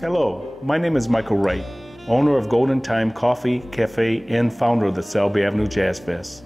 Hello, my name is Michael Wright, owner of Golden Thyme Coffee, Cafe, and founder of the Selby Avenue Jazz Fest.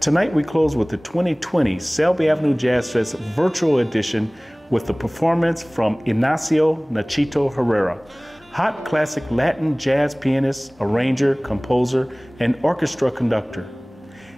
Tonight we close with the 2020 Selby Avenue Jazz Fest virtual edition with the performance from Ignacio Nachito Herrera, hot classic Latin jazz pianist, arranger, composer, and orchestra conductor.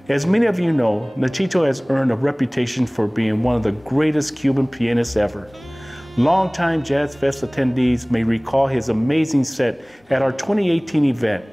As many of you know, Nachito has earned a reputation for being one of the greatest Cuban pianists ever. Longtime Jazz Fest attendees may recall his amazing set at our 2018 event.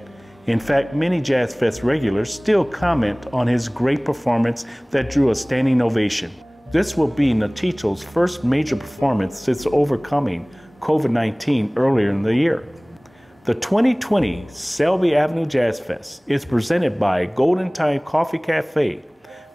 In fact, many Jazz Fest regulars still comment on his great performance that drew a standing ovation. This will be Nachito's first major performance since overcoming COVID-19 earlier in the year. The 2020 Selby Avenue Jazz Fest is presented by Golden Thyme Coffee Cafe.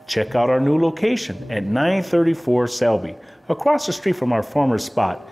Check out our new location at 934 Selby, across the street from our former spot,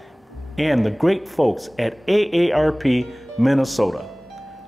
and the great folks at AARP Minnesota.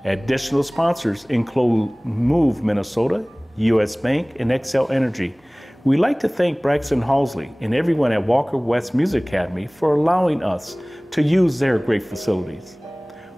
Additional sponsors include Move Minnesota, US Bank, and Xcel Energy. We'd like to thank Braxton Haulcy and everyone at Walker West Music Academy for allowing us to use their great facilities.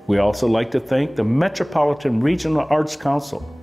We also like to thank the Metropolitan Regional Arts Council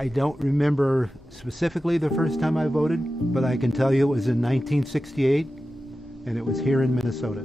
I don't remember specifically the first time I voted, but I can tell you it was in 1968 and it was here in Minnesota.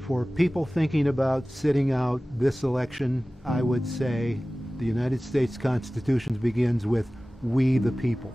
For people thinking about sitting out this election, I would say the United States Constitution begins with we the people,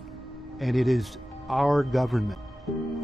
and it is our government.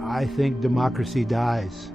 I think democracy dies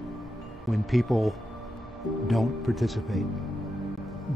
when people don't participate.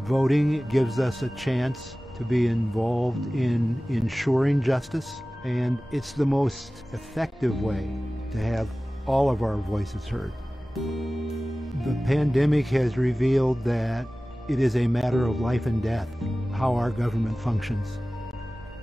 Voting gives us a chance to be involved in ensuring justice, and it's the most effective way to have all of our voices heard. The pandemic has revealed that it is a matter of life and death how our government functions.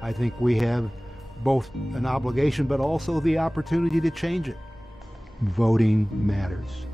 I think we have both an obligation but also the opportunity to change it. Voting matters.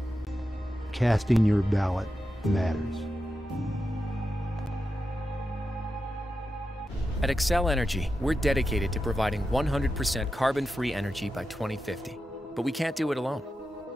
Casting your ballot matters. At Xcel Energy, we're dedicated to providing 100% carbon free energy by 2050. But we can't do it alone.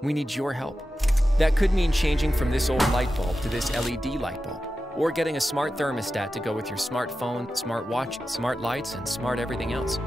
We need your help. That could mean changing from this old light bulb to this LED light bulb, or getting a smart thermostat to go with your smartphone, smart watch, smart lights, and smart everything else.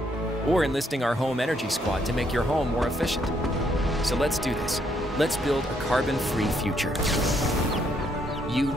Or enlisting our home energy squad to make your home more efficient. So let's do this. Let's build a carbon free future. You,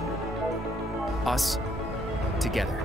us, together.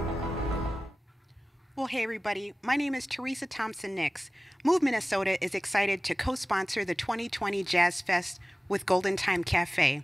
Well, hey, everybody. My name is Teresa Thompson Nix. Move Minnesota is excited to co sponsor the 2020 Jazz Fest with Golden Thyme Cafe.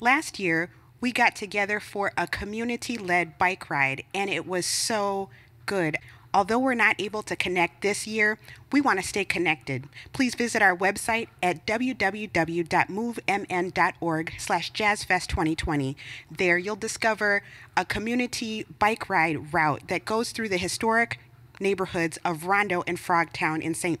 Last year, we got together for a community led bike ride, and it was so good. Although we're not able to connect this year, we want to stay connected. Please visit our website at www.movemn.org slash jazzfest2020. There you'll discover a community bike ride route that goes through the historic neighborhoods of Rondo and Frogtown in St.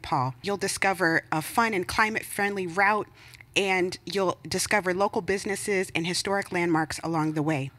Paul. You'll discover a fun and climate friendly route and you'll discover local businesses and historic landmarks along the way.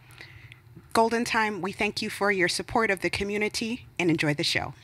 Golden Thyme, we thank you for your support of the community and enjoy the show.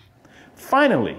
Finally,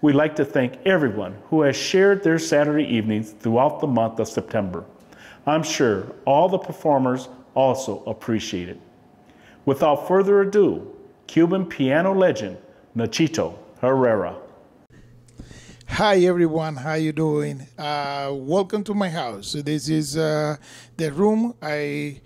we'd like to thank everyone who has shared their Saturday evenings throughout the month of September. I'm sure all the performers also appreciate it. Without further ado, Cuban piano legend Nachito Herrera. Hi everyone, how you doing? Uh, welcome to my house. This is uh, the room I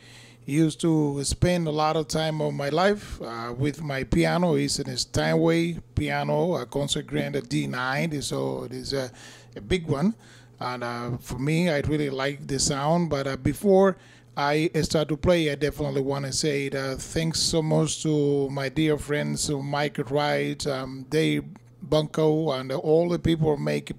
used to spend a lot of time of my life uh, with my piano. It's an Steinway piano, a concert grand D9, so it is a, a big one. And uh, for me, I really like the sound. But uh, before I start to play, I definitely want to say that thanks so much to my dear friends Mike Wright, um, Dave Bunko, and all the people who make it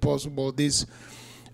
possible this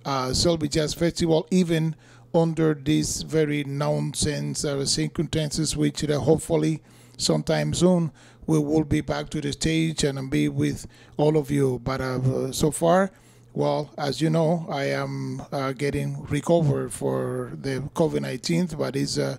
uh, Selby Jazz Festival, even under these very nonsense uh, circumstances, which uh, hopefully sometime soon we will be back to the stage and be with all of you. But uh, so far, well, as you know, I am uh, getting recovered for the COVID-19, but it's uh,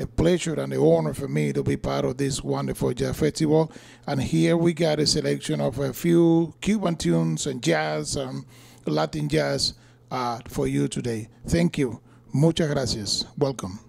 a pleasure and an honor for me to be part of this wonderful jazz festival. And here we got a selection of a few Cuban tunes and jazz, and Latin jazz uh, for you today. Thank you. Muchas gracias. Welcome.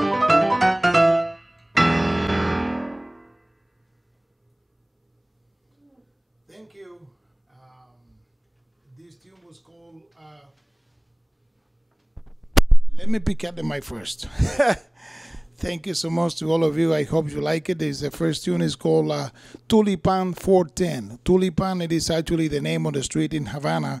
Pick the mic first. Thank you so much to all of you. I hope you like it. This, the first tune is called uh, Tulipan 410. Tulipan, it is actually the name of the street in Havana,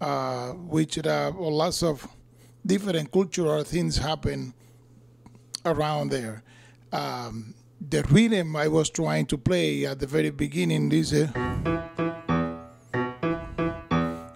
uh, which uh, lots of different cultural things happen around there. Um, the rhythm I was trying to play at the very beginning is uh,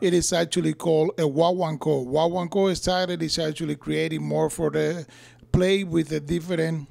it is actually called a guaguancó. Guaguancó started is actually creating more for the play with the different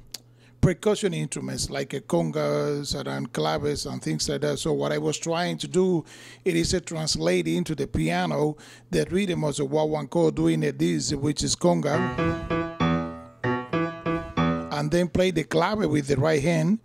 percussion instruments like a congas and claves and things like that. So what I was trying to do, it is to translate into the piano the rhythm of the guaguancó doing this, which is conga, and then play the clave with the right hand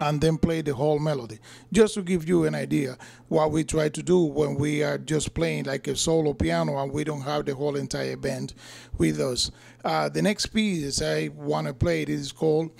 and then play the whole melody. Just to give you an idea what we try to do when we are just playing like a solo piano and we don't have the whole entire band with us. Uh, the next piece I want to play is called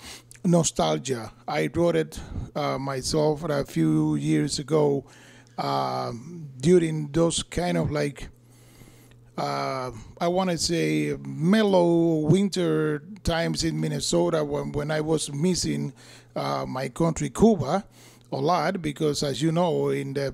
Nostalgia. I wrote it uh, myself a few years ago um, during those kind of like uh, I want to say mellow winter times in Minnesota when, when I was missing uh, my country, Cuba, a lot because, as you know, in the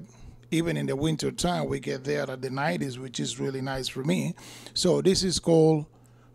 even in the winter time, we get there at the 90s, which is really nice for me. So this is called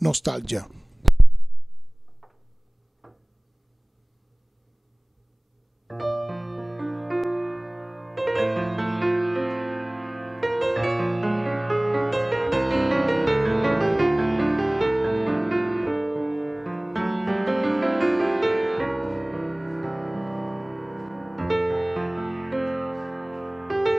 nostalgia.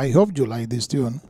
I hope you like this tune.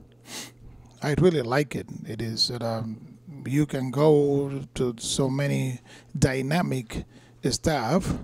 I really like it. It is um, you can go to so many dynamic stuff.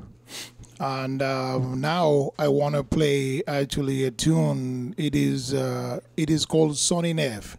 And uh, now I want to play actually a tune. It is uh, it is called Son in F.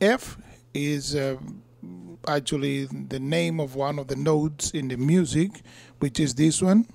F is uh, actually the name of one of the notes in the music, which is this one.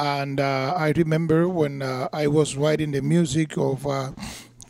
And uh, I remember when uh, I was writing the music of uh,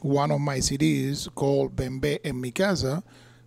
one of my CDs called Bembe en mi casa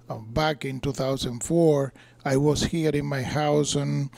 uh, back in 2004. I was here in my house and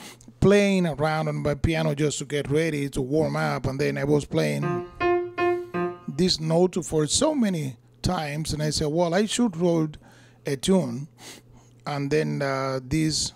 playing around on my piano just to get ready to warm up, and then I was playing this note for so many times, and I said, "Well, I should write a tune," and then uh, this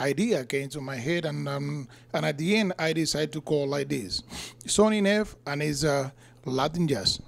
idea came to my head, and um, and at the end, I decided to call like this: Son in F, and his uh, Latin jazz.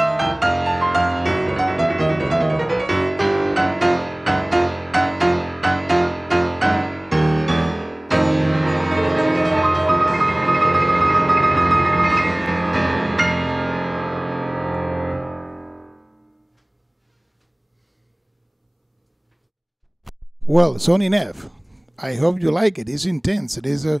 Well, Son in F, I hope you like it. It's intense. It is a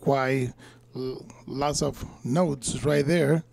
quite lots of notes right there.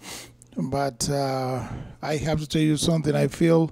But uh, I have to tell you something. I feel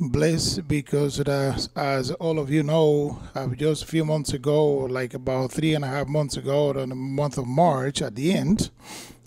blessed because, as, as all of you know, uh, just a few months ago, like about three and a half months ago, in the month of March, at the end,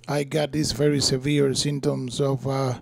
I got these very severe symptoms of, uh,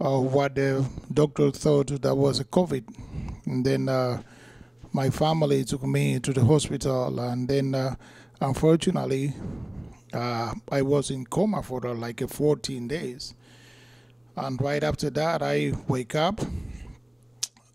of what the doctor thought that was a COVID. And then uh, my family took me to the hospital, and then uh, unfortunately, uh, I was in coma for like 14 days. And right after that, I wake up.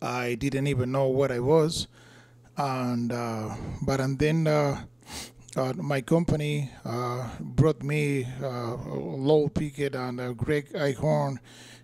I didn't even know what I was, and uh, but and then uh, uh, my company uh, brought me uh, Lowell Pickett and uh, Greg Eichhorn,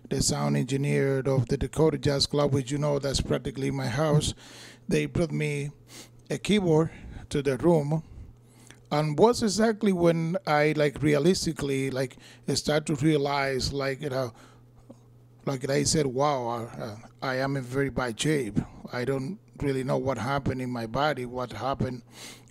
the sound engineer of the Dakota Jazz Club, which you know that's practically my house. They brought me a keyboard to the room and was exactly when I like realistically like start to realize like you know like I said wow uh, I am in very bad shape. I don't really know what happened in my body what happened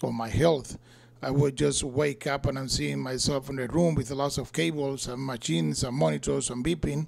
on my health. I would just wake up and I'm seeing myself in the room with lots of cables and machines and monitors and beeping.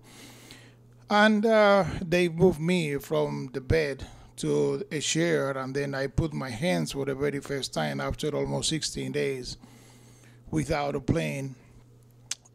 And uh, they moved me from the bed to a chair, and then I put my hands for the very first time after almost 16 days without a plane.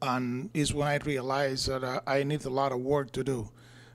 And is when I realized that uh, I need a lot of work to do.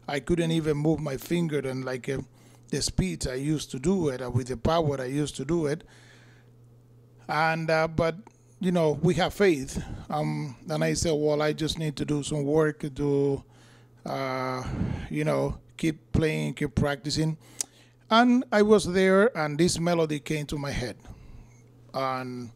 I couldn't even move my finger and like uh, the speed I used to do it, uh, with the power I used to do it. And uh, but you know we have faith. Um, and I said, well, I just need to do some work to, uh, you know, keep playing, keep practicing and I was there, and this melody came to my head. And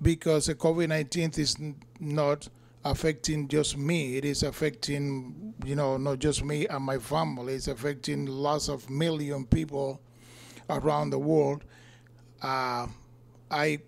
because COVID 19 is not affecting just me, it is affecting, you know, not just me and my family, it's affecting lots of million people around the world. Uh, I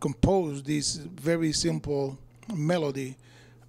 composed this very simple melody,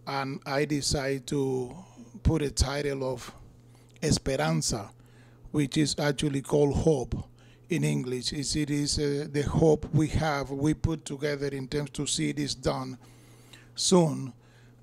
and I decided to put a title of Esperanza which is actually called hope in English. It's, it is uh, the hope we have, we put together in terms to see this done soon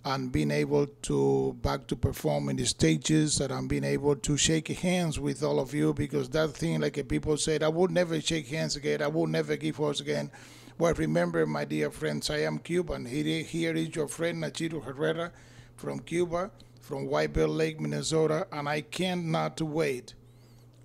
and being able to back to perform in the stages and I'm being able to shake hands with all of you because that thing like people said I would never shake hands again. I would never give hugs again. Well remember my dear friends I am Cuban. Here, here is your friend Nachito Herrera from Cuba from White Bear Lake Minnesota and I cannot wait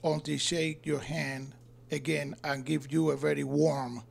until shake your hand again and give you a very warm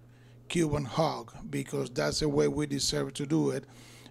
Cuban hug because that's the way we deserve to do it.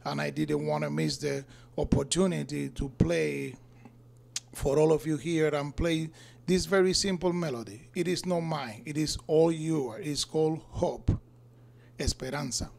And I didn't want to miss the opportunity to play for all of you here and play this very simple melody. It is not mine, it is all yours. It's called Hope, Esperanza.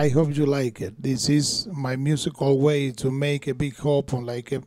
I hope you like it. This is my musical way to make a big hope on like a,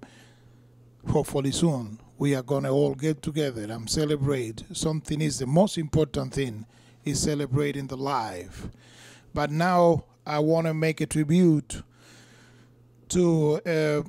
hopefully soon we are gonna all get together and celebrate. Something is the most important thing is celebrating the life. But now I want to make a tribute to uh,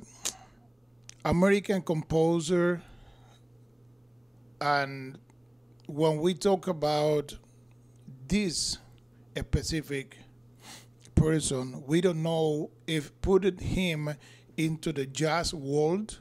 American composer and when we talk about this specific person, we don't know if putting him into the jazz world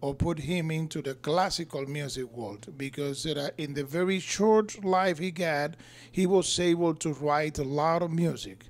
or put him into the classical music world because in the very short life he got, he was able to write a lot of music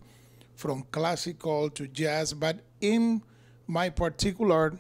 from classical to jazz. But in my particular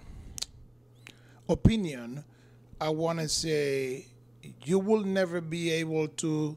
opinion, I want to say you will never be able to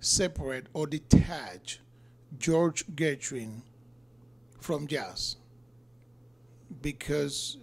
separate or detach George Gershwin from jazz because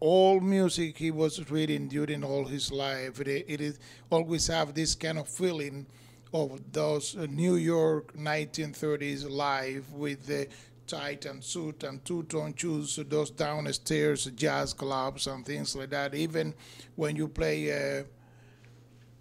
all music he was reading during all his life it, it is always have this kind of feeling of those New York 1930s life with the tight and suit and two-tone shoes, those downstairs jazz clubs and things like that. Even when you play uh,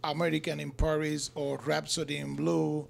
American in Paris or Rhapsody in Blue,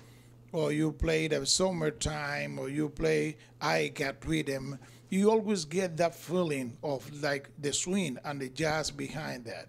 or you play the Summertime, or you play I Got Rhythm, you always get that feeling of like the swing and the jazz behind that.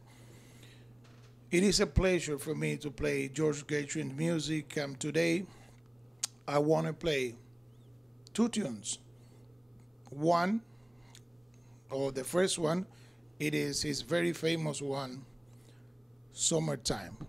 It is a pleasure for me to play George Gershwin music. And today, I want to play two tunes. One, or the first one, it is his very famous one, Summertime.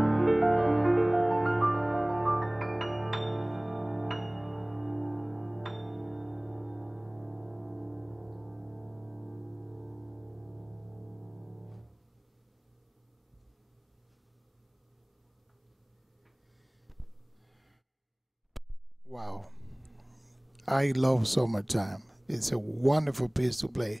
I love Summertime. It's a wonderful piece to play.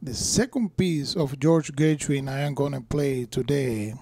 The second piece of George Gershwin I am going to play today.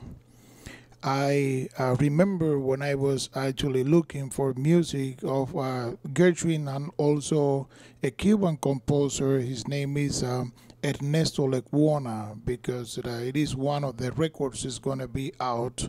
I uh, remember when I was actually looking for music of uh, Gershwin and also a Cuban composer. His name is um, Ernesto Lecuona because uh, it is one of the records is going to be out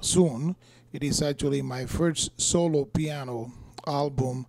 soon. It is actually my first solo piano album,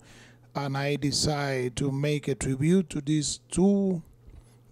and I decide to make a tribute to these two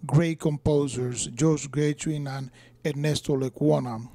great composers, George Gershwin and Ernesto Lecuona.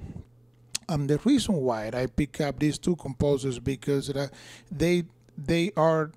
And the reason why I pick up these two composers because they they are,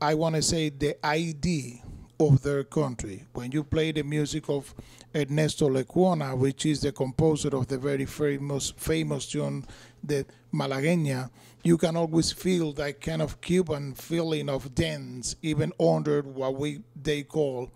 I want to say, the ID of their country. When you play the music of Ernesto Lecuona, which is the composer of the very famous famous tune, the Malagueña, you can always feel that kind of Cuban feeling of dance, even under what we they call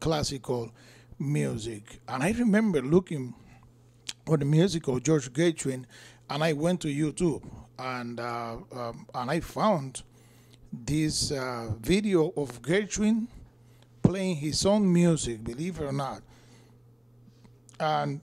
classical music. And I remember looking for the music of George Gershwin, and I went to YouTube and uh, um, and I found this uh, video of Gershwin playing his own music, believe it or not. And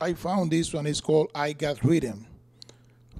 I found this one is called I Got Rhythm.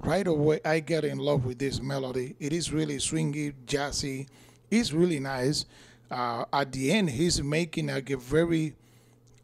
Right away, I get in love with this melody. It is really swingy, jazzy. It's really nice uh, at the end, he's making like a very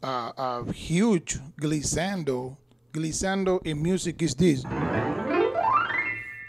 uh, huge glissando. Glissando in music is this.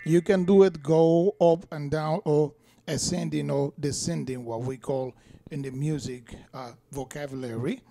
You can do it go up and down or ascending or descending, what we call in the music uh, vocabulary.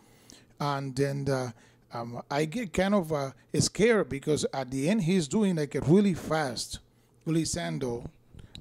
And then uh, um, I get kind of uh, scared because at the end he's doing like a really fast glissando,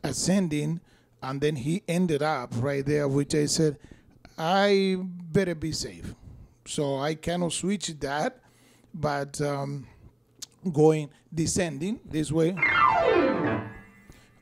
ascending and then he ended up right there, which I said, I better be safe. So I cannot switch that, but um, going descending this way.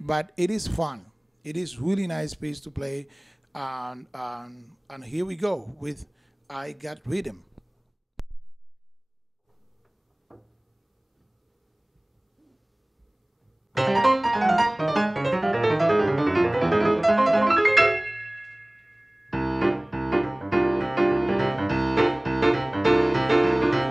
But it is fun. It is really nice piece to play, and and and here we go with I Got Rhythm.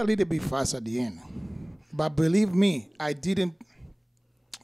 A little bit fast at the end. But believe me, I didn't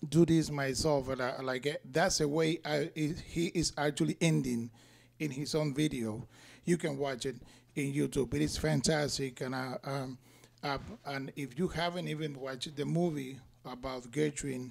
do this myself. I, like eh, that's the way I, he is actually ending in his own video. You can watch it in YouTube. It is fantastic, and I, um, uh, and if you haven't even watched the movie about Gershwin,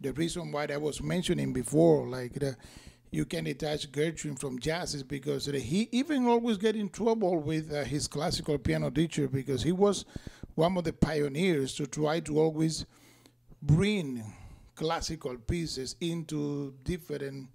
the reason why I was mentioning before, like the, you can detach Gershwin from jazz is because he even always get in trouble with uh, his classical piano teacher because he was one of the pioneers to try to always bring classical pieces into different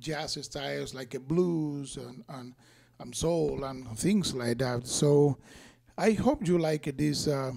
jazz styles like a blues and, and, and soul and things like that. So I hope you like this uh,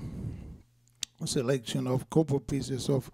selection of couple pieces of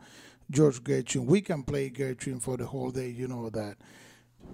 George Gershwin. We can play Gershwin for the whole day, you know that.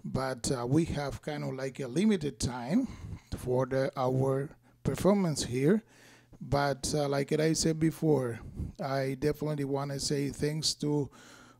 But uh, we have kind of like a limited time for the our performance here. But uh, like I said before, I definitely want to say thanks to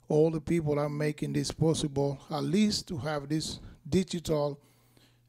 all the people are making this possible, at least to have this digital,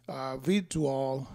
uh, virtual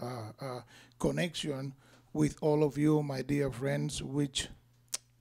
uh, uh, connection with all of you, my dear friends, which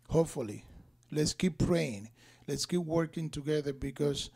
hopefully, let's keep praying, let's keep working together because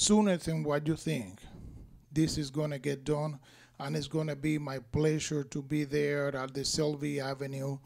sooner than what you think, this is going to get done and it's going to be my pleasure to be there at the Selby Avenue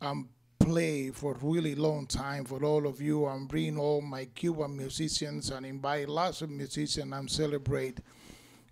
and play for a really long time for all of you and bring all my Cuban musicians and invite lots of musicians and celebrate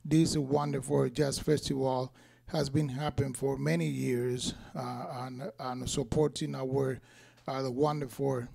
this wonderful jazz festival has been happening for many years uh, and, and supporting our uh, wonderful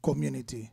community.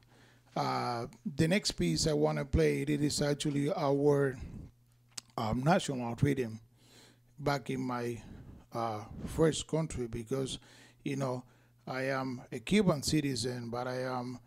Uh, the next piece I want to play, it is actually our um, national rhythm back in my uh, first country because, you know, I am a Cuban citizen, but I am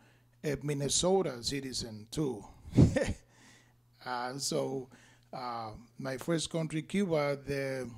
a Minnesota citizen too. uh, so, uh, my first country, Cuba, the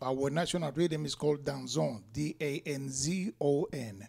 our national rhythm is called danzon, D-A-N-Z-O-N.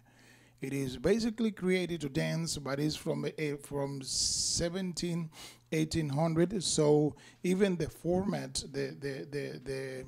It is basically created to dance, but it's from a, from 17 1800 so even the format the the the, the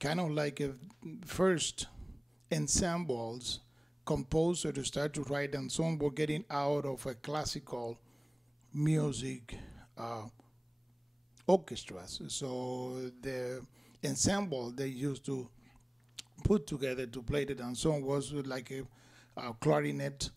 kind of like a first ensembles composer to start to write ensemble were getting out of a classical music uh, orchestras so the ensemble they used to put together to play the song was like a, a clarinet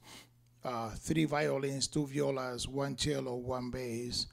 uh, three violins two violas one cello one bass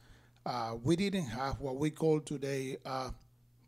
uh, we didn't have what we call today a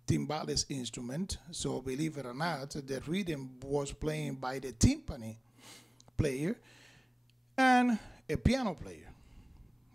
timbales instrument. So believe it or not, the rhythm was playing by the timpani player and a piano player.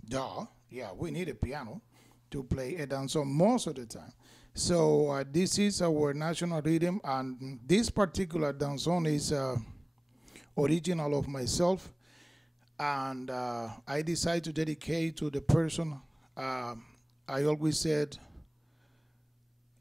Duh, yeah, we need a piano to play a danzon most of the time. So uh, this is our national rhythm, and this particular danzon is uh, original of myself, and uh, I decided to dedicate to the person um, I always said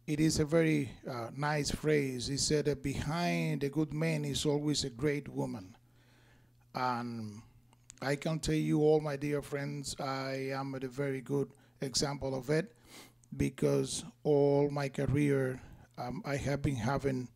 it is a very uh, nice phrase. He said that behind a good man is always a great woman. And I can tell you all, my dear friends, I am a very good example of it because all my career um, I have been having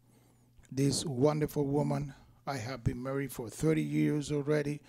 this wonderful woman. I have been married for 30 years already,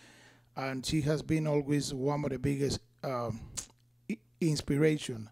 and she has been always one of the biggest um, inspiration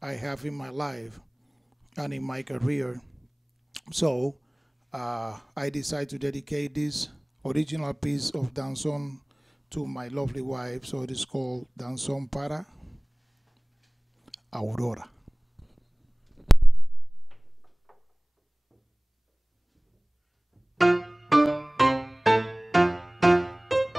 I have in my life and in my career. So uh, I decided to dedicate this original piece of danzon to my lovely wife. So it is called Danzón para Aurora.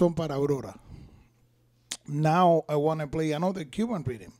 Danzón para Aurora. Now I want to play another Cuban rhythm.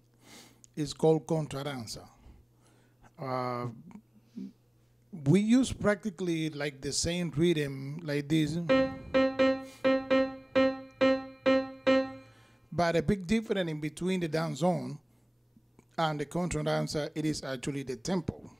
It's called Contradanza. Uh, we use practically like the same rhythm like this. But a big difference in between the danzón and the contradanza, it is actually the tempo.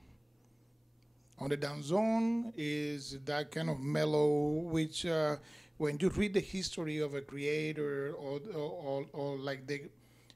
On the danzón is that kind of mellow, which uh, when you read the history of a creator or, or, or, or like the,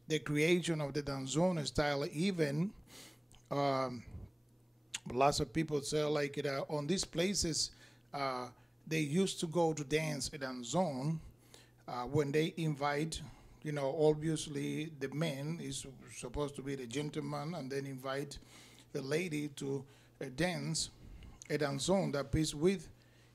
the creation of the danzón style, even um, lots of people say like it, uh, on these places, uh, they used to go to dance a danzón uh, when they invite you know, obviously the man is supposed to be the gentleman and then invite the lady to a dance, a danzón that is with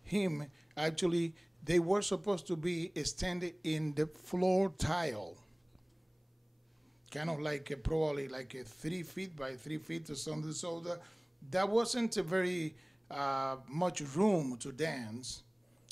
him. Actually, they were supposed to be standing in the floor tile, kind of like a, probably like a three feet by three feet or something. So the, that wasn't a very uh, much room to dance.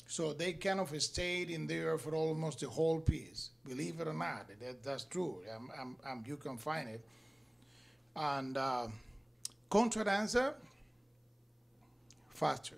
So they kind of stayed in there for almost the whole piece. Believe it or not, that, that's true. I'm, I'm, I'm, you can find it. And uh, dancer faster.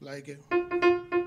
Like it.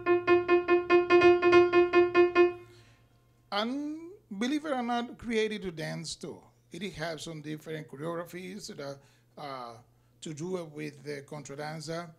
And believe it or not, created to dance too. It has some different choreographies that uh, to do it with the contradanza.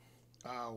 Uh,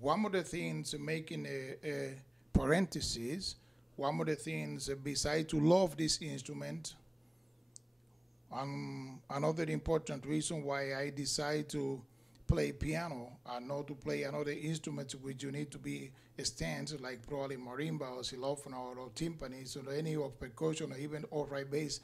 one of the things, making a, a parenthesis, one of the things, besides to love this instrument, um, another important reason why I decide to play piano and not to play another instrument which you need to be a stand like probably marimba or xylophone or, or timpanis or any of percussion or even upright bass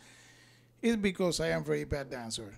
is because I am very bad dancer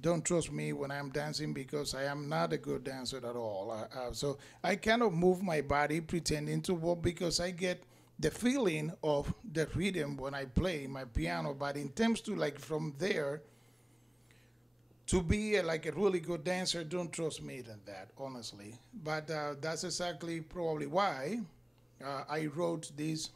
don't trust me when I'm dancing because I am not a good dancer at all. So I cannot move my body pretending to walk because I get the feeling of the rhythm when I play my piano. But in terms to like from there to be a, like a really good dancer, don't trust me than that, honestly. But uh, that's exactly probably why uh, I wrote this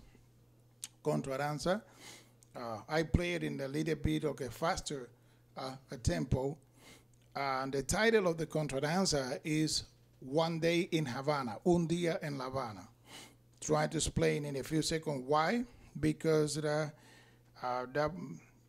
contradanza. Uh, I play it in a little bit of a faster uh, a tempo. And the title of the contradanza is One Day in Havana, Un Día en La Habana. Try to explain in a few seconds why. Because uh, uh, that,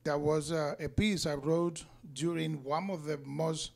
that was a piece I wrote during one of the most,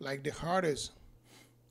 like the hardest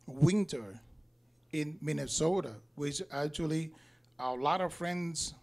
winter in Minnesota, which actually a lot of friends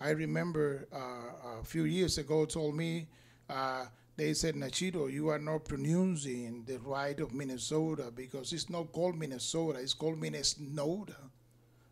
I remember uh, a few years ago told me uh, they said, Nachito, you are not pronouncing the right of Minnesota because it's not called Minnesota, it's called Minnesota.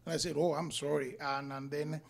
And I said, oh, I'm sorry. And, and then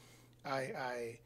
I, I,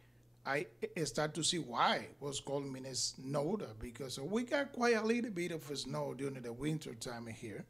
I start to see why it was called Minnesota because we got quite a little bit of snow during the winter time here.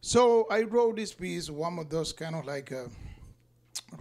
So I wrote this piece, one of those kind of like a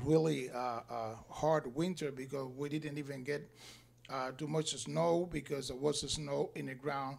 really uh, uh, hard winter because we didn't even get uh, too much snow because there was snow in the ground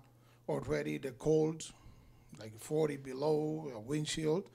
already, the cold, like 40 below, a windshield.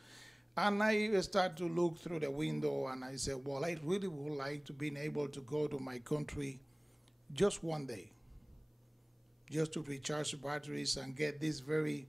And I start to look through the window and I said, well, I really would like to be able to go to my country just one day, just to recharge the batteries and get this very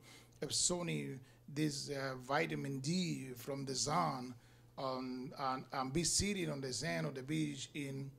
sunny, this uh, vitamin D from the sun um, and, and be sitting on the sand of the beach in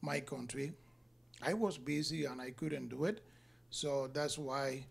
my country. I was busy and I couldn't do it. So that's why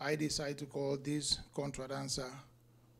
I decided to call this contradanza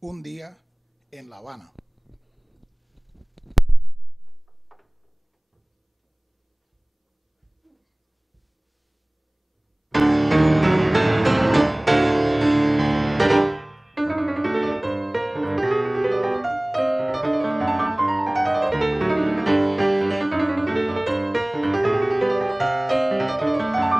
Un Día en La Habana.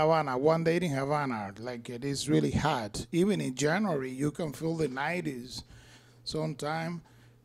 Habana, one day in Havana, like it is really hot. Even in January, you can feel the 90s sometime,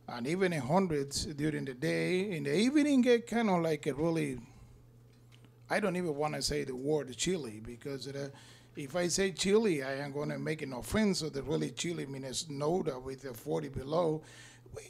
and even in hundreds during the day. In the evening, get kind of like a really, I don't even want to say the word chilly because it, uh, if I say chilly, I am going to make an offense of the really chilly Minnesota with the 40 below.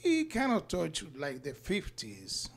We kind of touch like the 50s,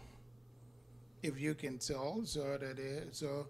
if you can tell. So that uh, so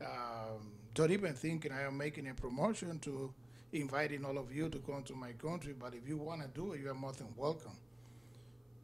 um, don't even think I am making a promotion to inviting all of you to come to my country. But if you want to do it, you are more than welcome.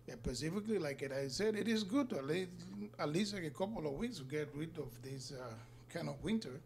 Yeah, specifically, like I said, it is good at least, at least like a couple of weeks to get rid of this uh, kind of winter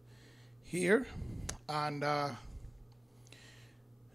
here. And uh,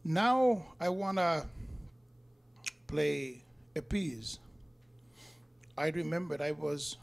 now I want to play a piece. I remember I was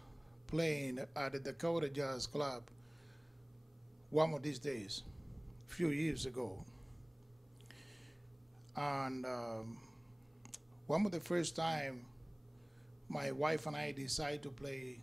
playing at the Dakota Jazz Club one of these days, a few years ago. And um, one of the first time my wife and I decided to play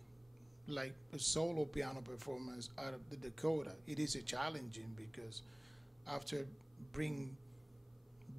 like a solo piano performance out of the Dakota. It is a challenging because after bring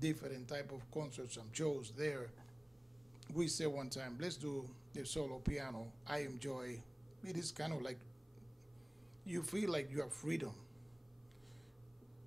different type of concerts and shows there, we said one time, let's do the solo piano. I enjoy. It is kind of like you feel like you have freedom,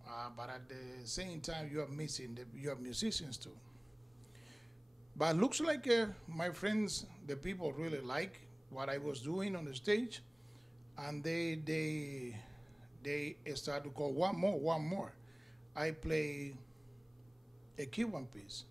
uh, but at the same time you are missing the, you have musicians too. But looks like uh, my friends, the people really like what I was doing on the stage, and they they they started to call one more, one more. I play a Cuban piece,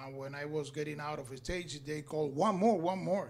and when I was getting out of the stage, they called one more, one more.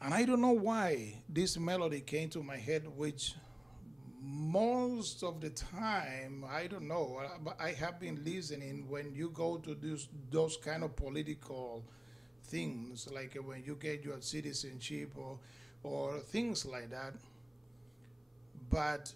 And I don't know why this melody came to my head, which most of the time, I don't know, uh, but I have been listening when you go to those, those kind of political things, like uh, when you get your citizenship or, or things like that. But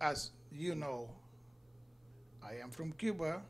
as you know, I am from Cuba.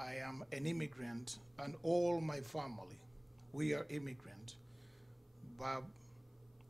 I am an immigrant, and all my family, we are immigrant. But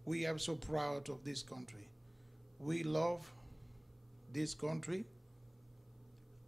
we are so proud of this country. We love this country,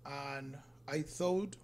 and I thought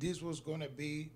this was going to be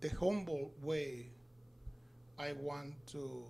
the humble way I want to,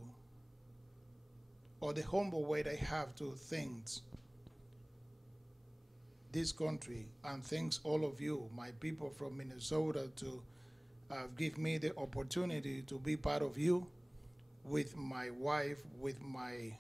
or the humble way I have to think this country. And thanks all of you, my people from Minnesota, to uh, give me the opportunity to be part of you with my wife, with my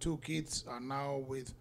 two kids, and now with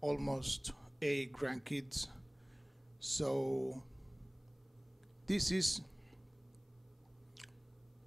almost eight grandkids. So this is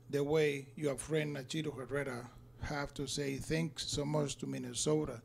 the way your friend Nachito Herrera have to say thanks so much to Minnesota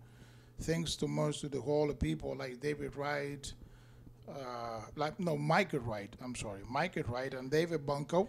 thanks so much to the whole people like David Wright, uh, like no Michael Wright. I'm sorry, Michael Wright and David Bunko,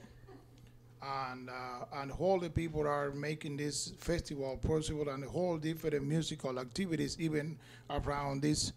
and uh, and all the people are making this festival possible and whole different musical activities even around this.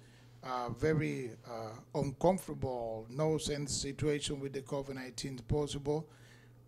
Uh, very uh, uncomfortable, no sense situation with the COVID-19 possible.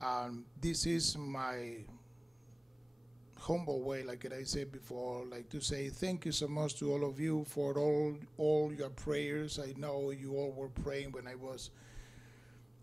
Um, this is my humble way, like I said before, like to say thank you so much to all of you for all all your prayers. I know you all were praying when I was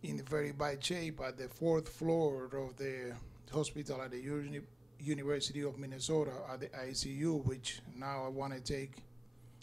in very bad shape at the fourth floor of the hospital at the Uni University of Minnesota at the ICU, which now I want to take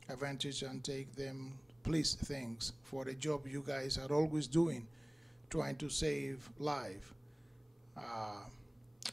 advantage and take them please thanks for the job you guys are always doing, trying to save life. Uh,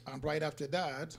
and right after that,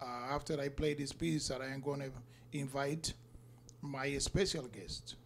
uh, after I play this piece, that I am going to invite my special guest.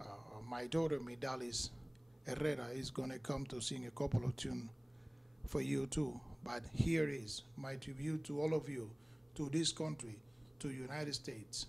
Uh, my daughter, Midalis Herrera, is going to come to sing a couple of tunes for you too. But here is my tribute to all of you, to this country, to United States.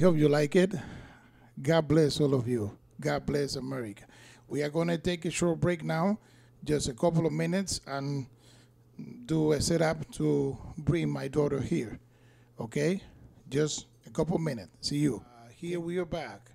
Hope you like it. God bless all of you. God bless America. We are going to take a short break now, just a couple of minutes, and do a setup to bring my daughter here. Okay? Just a couple of minutes. See you. Uh, here we are back.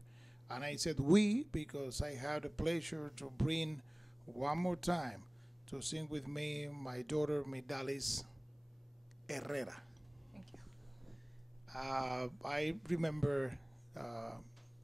And I said we because I had the pleasure to bring one more time to sing with me my daughter Midalis Herrera. Uh, I remember uh,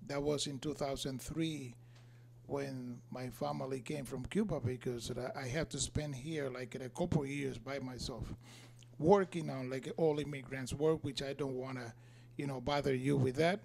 that was in 2003 when my family came from Cuba because I had to spend here like a couple years by myself, working on like all immigrants work, which I don't want to, you know, bother you with that.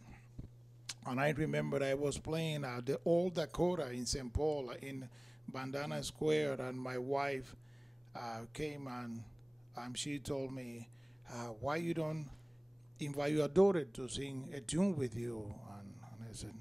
And I remember I was playing at the old Dakota in St. Paul in Bandana Square, and my wife uh, came and um, she told me, uh, "Why you don't invite your daughter to sing a tune with you?" And, and I said,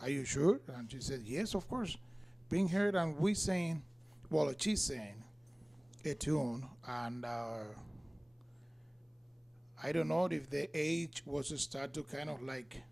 "Are you sure?" And she said, "Yes, of course. Bring her." And we sang, well, she sang a tune, and uh, I don't know if the age was to start to kind of like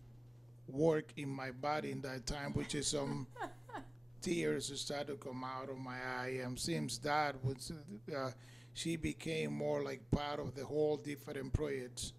work in my body in that time, which is some tears start to come out of my eye. And seems that was, uh, she became more like part of the whole different projects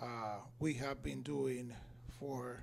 uh, we have been doing for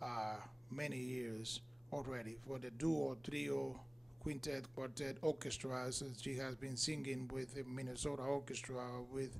uh, many years already for the duo, trio, quintet, quartet, orchestras. She has been singing with the Minnesota Orchestra, with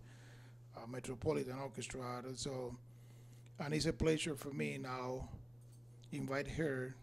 uh, Metropolitan Orchestra. So, and it's a pleasure for me now invite her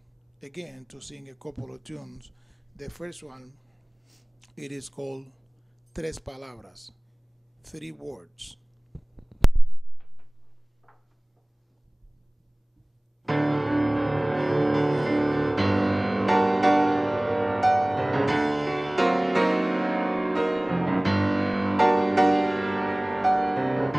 again to sing a couple of tunes. The first one, it is called Tres Palabras, three words.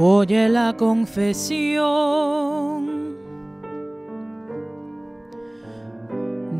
Oye la confesión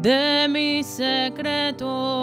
de mi secreto.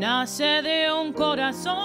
Nace de un corazón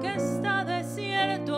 que está desierto.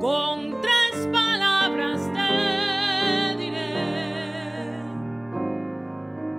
Con tres palabras te diré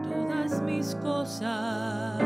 todas mis cosas,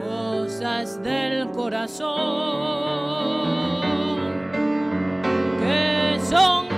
cosas del corazón que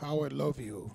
How I love you.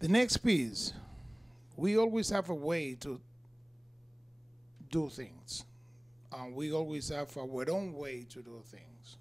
The next piece, we always have a way to do things, and we always have our own way to do things.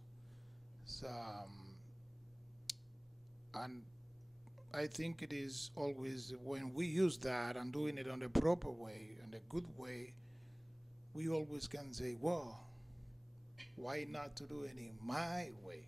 So, um, and I think it is always when we use that and doing it on the proper way, and the good way, we always can say, well, why not to do it in my way?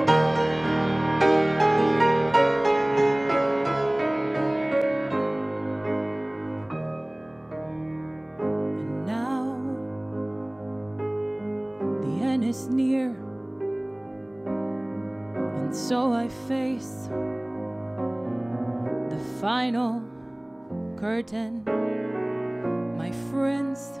My friends,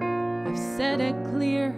I've said it clear.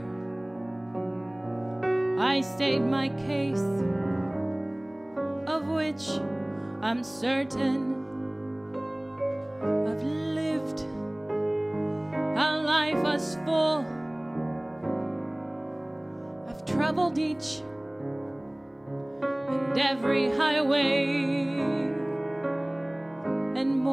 I state my case, of which I'm certain.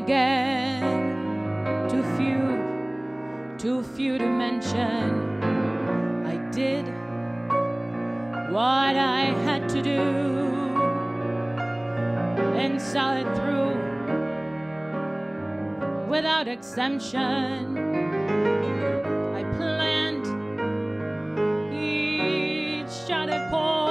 Again, too few, too few to mention. I did what I had to do and saw it through without exemption.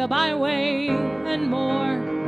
The byway and more,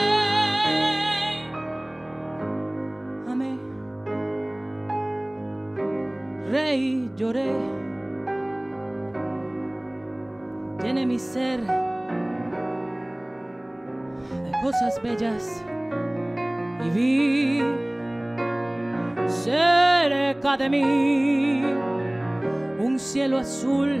azul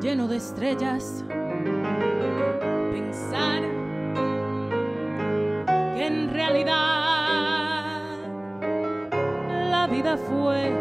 lleno de estrellas. Pensar que en realidad la vida fue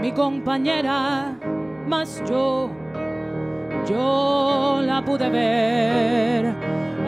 mi compañera, mas yo, yo la pude ver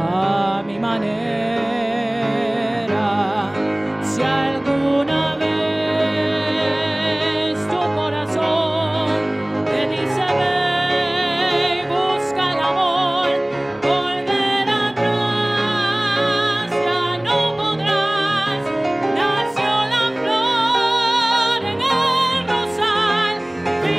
a mi manera.